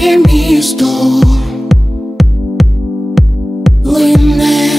моє місто. Лине,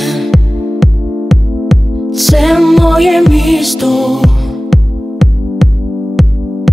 це моє місто,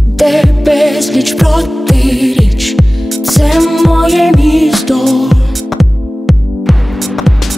де безліч протиріч, це моє місто,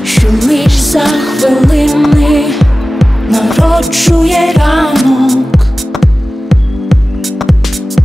що лиш за хвилини народжує ранок,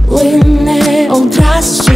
лине одразу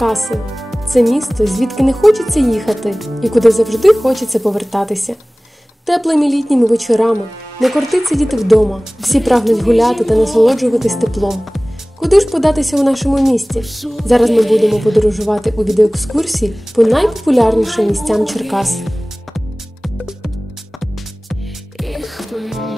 Черкаси це місто, звідки не хочеться їхати і куди завжди хочеться повертатися. Теплими літніми вечорами не кортить сидіти вдома, всі прагнуть гуляти та насолоджуватись теплом. Куди ж податися у нашому місті? Зараз ми будемо подорожувати у відеоекскурсії по найпопулярнішим місцям Черкас.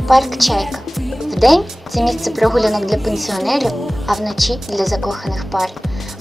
Парк Чайка. Вдень це місце прогулянок для пенсіонерів, а вночі для закоханих пар.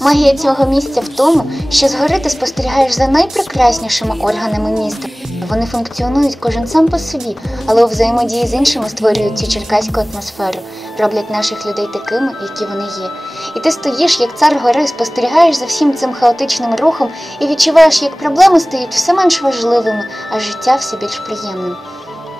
Магія цього місця в тому, що згори ти спостерігаєш за найпрекраснішими органами міста. Вони функціонують кожен сам по собі, але у взаємодії з іншими створюють цю черкаську атмосферу, роблять наших людей такими, які вони є. І ти стоїш, як цар гори, спостерігаєш за всім цим хаотичним рухом і відчуваєш, як проблеми стають все менш важливими, а життя все більш приємним.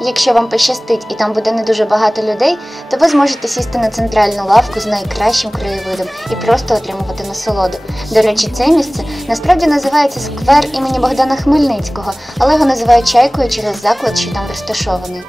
Якщо вам пощастить і там буде не дуже багато людей, то ви зможете сісти на центральну лавку з найкращим краєвидом і просто отримувати насолоду. До речі, це місце насправді називається сквер імені Богдана Хмельницького, але його називають чайкою через заклад, що там розташований.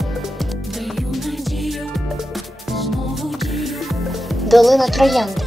Долина Троянд.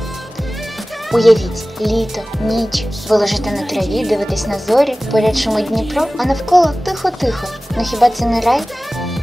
Уявіть, літо, ніч, ви лежите на траві, дивитесь на зорі, поряд шумить Дніпро, а навколо тихо-тихо. Ну хіба це не рай?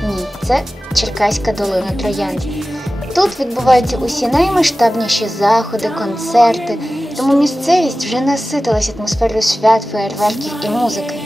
Ні, це Черкаська долина Троянд. Тут відбуваються усі наймасштабніші заходи, концерти, тому місцевість вже наситилась атмосферою свят, феєрверків і музики.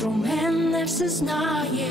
Про мене все знає.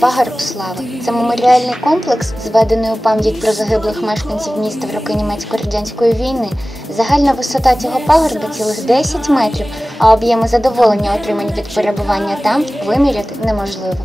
Пагорб Слави це меморіальний комплекс, зведений у пам'ять про загиблих мешканців міста в роки німецько-радянської війни. Загальна висота цього пагорба цілих 10 метрів, а об'єми задоволення, отримані від перебування там, виміряти неможливо.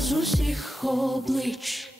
З усіх облич.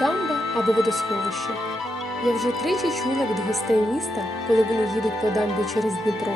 Дамба або водосховище. Я вже тричі чула від гостей міста, коли вони їдуть по дамбі через Дніпро.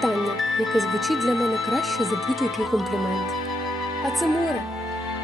Питання, яке звучить для мене краще за будь-який комплімент. А це море.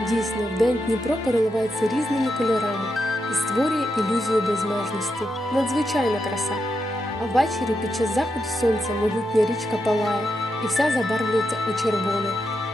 Дійсно, вдень Дніпро переливається різними кольорами і створює ілюзію безмежності. Надзвичайна краса. А ввечері під час заходу сонця могутня річка палає і вся забарвлюється у червоне,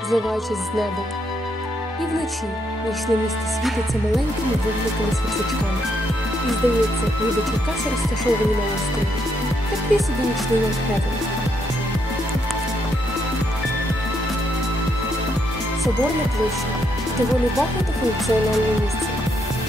зливаючись з небом. І вночі нічне місто світиться маленькими вогниками світлячками. І здається, ніби Черкаси розташовані на острові. Такий собі нічний Манхеттен. Соборна площа доволі багатофункціональне місце,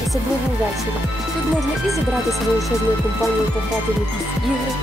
особливо ввечері. Тут можна і зібратися величезною компанією пограти в якісь ігри,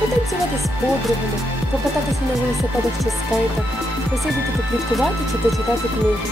потанцювати з подругами, покататися на велосипедах чи скейтах, посидіти попліткувати чи почитати книги.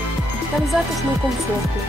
Там затишно і комфортно.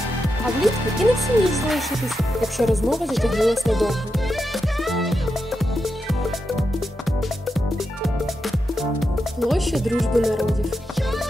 А влітку і на всю ніч залишитись, якщо розмова затягнулась надовго. Площа дружби народів.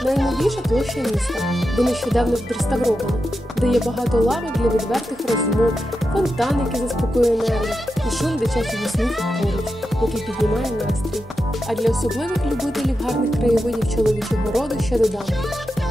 Найновіша площа міста, де нещодавно відреставрована, де є багато лавок для відвертих розмов, фонтан, який заспокоює нерви, і шум дитячого сміху поруч, який піднімає настрій. А для особливих любителів гарних краєвидів чоловічого роду ще додам.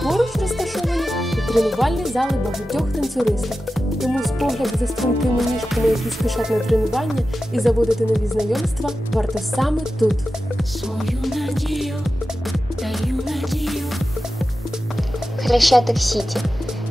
Поруч розташовані і тренувальні зали багатьох танцюристок. Тому з погляду за стрункими ніжками, які спішать на тренування і заводити нові знайомства, варто саме тут. Свою надію, даю надію. Хрещатик Сіті.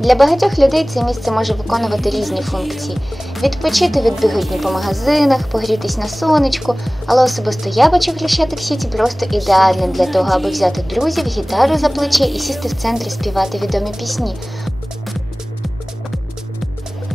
Для багатьох людей це місце може виконувати різні функції: відпочити від біготні по магазинах, погрітись на сонечку. Але особисто я бачу Хрещатик Сіті просто ідеальним для того, аби взяти друзів, гітару за плече і сісти в центрі співати відомі пісні.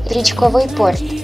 Річковий порт.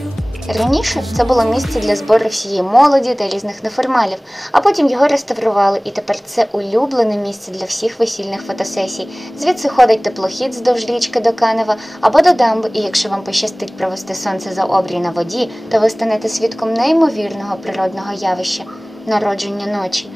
Раніше це було місце для збору всієї молоді та різних неформалів, а потім його реставрували, і тепер це улюблене місце для всіх весільних фотосесій. Звідси ходить теплохід здовж річки до Канева або до дамби, і якщо вам пощастить провести сонце за обрій на воді, то ви станете свідком неймовірного природного явища народження ночі.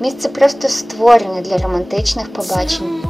Місце просто створене для романтичних побачень.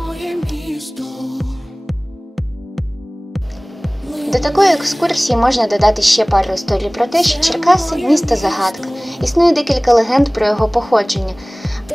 Такої екскурсії можна додати ще пару історій про те, що Черкаси місто загадка. Існує декілька легенд про його походження.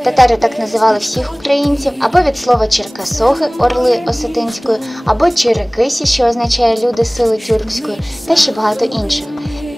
Татари так називали всіх українців або від слова черкасоги, орли осетинською, або черекисі, що означає люди сили тюркської, та ще багато інших.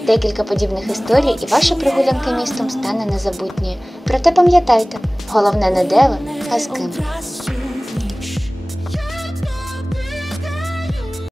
Декілька подібних історій, і ваша прогулянка містом стане незабутньою. Проте пам'ятайте, головне не де ви, а з ким.